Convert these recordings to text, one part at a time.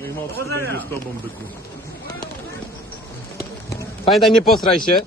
Niech mocno będzie z tobą, byku. Pamiętaj, nie postraj się.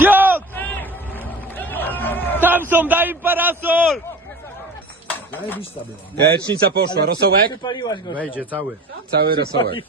Piotr! Tam są, daj im parasol! Jajecznica poszła, rosołek? Wejdzie cały. Cały rosołek.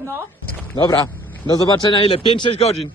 No. Dobra, do zobaczenia ile? 5-6 godzin.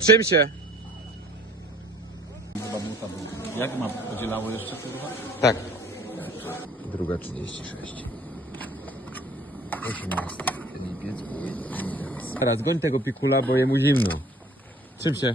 Czym się? Jak ma podzielało jeszcze kurwa? Tak. Druga 36. 18 lipiec. Teraz goń tego pikula, bo jemu zimno. Czym się?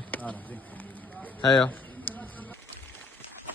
Hejo.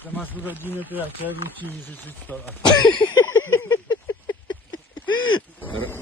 Jak masz urodziny, to ja chciałbym ci życzyć 100 lat.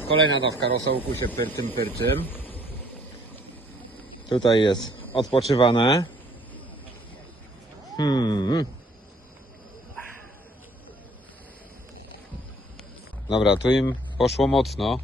Kolejna dawka rosołku się pyrczym pyrczym. Tutaj jest odpoczywane. Hmm. Dobra, tu im poszło mocno.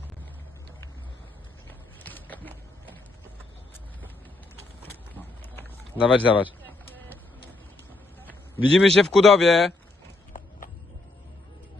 Dawać, dawać. Widzimy się w Kudowie.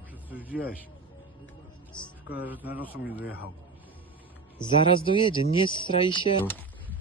Wszyscy gdzieś. Szkoda, że ten rosół nie dojechał. Zaraz dojedzie, nie straj się.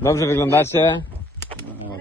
Dobrze wyglądacie? No?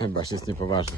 Chyba się jest niepoważny.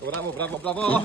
Brawo, brawo, brawo!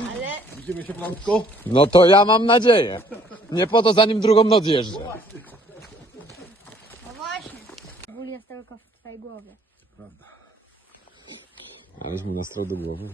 Widzimy się, Blanku? No to ja mam nadzieję. Nie po to zanim drugą noc jeżdżę. No właśnie. Ból jest tylko w twojej głowie. Aleś mi nastrał do głowy.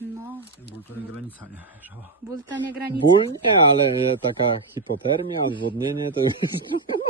No. Ból to nie granica, nie? Żała. Ból to nie granica. Ból nie, ale taka hipotermia, odwodnienie to jest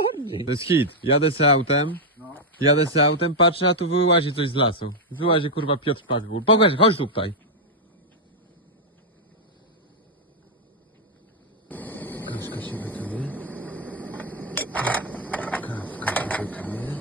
To jest hit. Jadę se autem. Jadę se autem, patrzę, a tu wyłazi coś z lasu. Wyłazi kurwa Piotr Pakul. Pokaż, chodź tutaj. Kaszka się gotuje. Kawka się gotuje.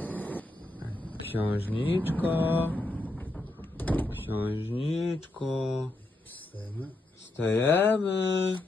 Książniczko. Książniczko. Stajemy? Stajemy.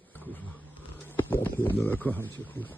Ja pierdolę, kocham cię, kurwa.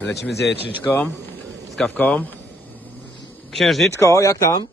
Lecimy z jajeczniczką, z kawką. Księżniczko, jak tam?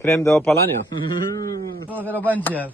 Krem do opalania. To dopiero będzie.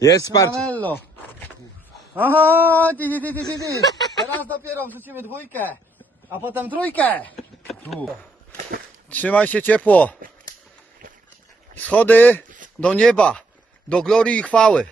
Jest wsparcie. Aha, ty, ty, ty, ty, ty. Teraz dopiero wrzucimy dwójkę, a potem trójkę. Tu. Trzymaj się ciepło. Schody do nieba, do glorii i chwały.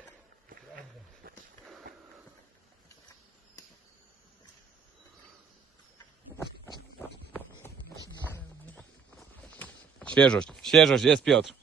Świeżość, świeżość, jest Piotr.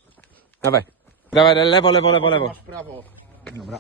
Dawaj. Dawaj, lewo, lewo, lewo, lewo. Prawo. Dobra.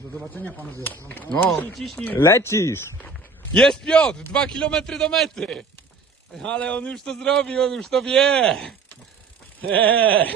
Do zobaczenia, panowie. No. Lecisz. Jest Piotr, dwa kilometry do mety. Ale on już to zrobił, on już to wie. Eee.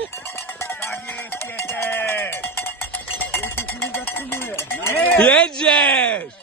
Jedziesz!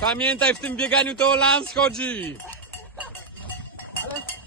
Pamiętaj, w tym bieganiu to o lans chodzi.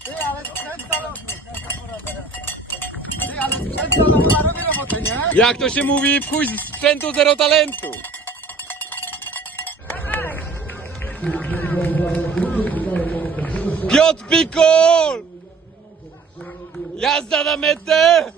Ty, ale sprzęt to Ty, ale sprzęt to no, robi robotę, nie? Jak to się mówi, w chuj sprzętu zero talentu. Piotr Pikol! Jazda na metę!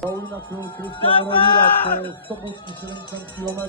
Paulina Krystian Rolila, to jest Sobuski 70 km.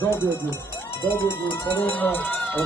Dobiegł, dobiegł Paulina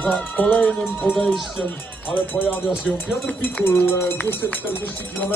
za kolejnym podejściem, ale pojawia się Piotr Pikul, e, 240 km,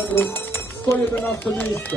111 miejsce.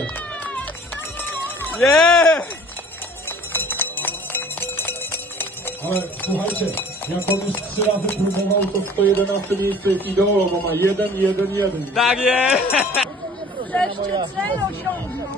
Nie! Ale słuchajcie, jak on już trzy razy próbował, to 111 miejsce jest ideolo, bo ma 1, 1, 1. Tak jest!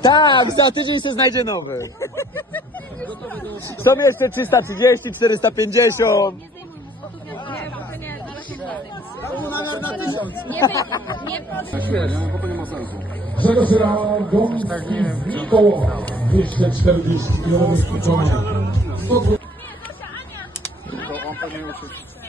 Tak, za tydzień się znajdzie nowy. Są jeszcze 330, 450. Grzegorz Radomski z Mikołowa, 240 km skończone. 120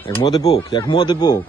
Jak młody Bóg, jak młody Bóg.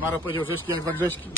Maro powiedział rzeźki jak za grzeszki.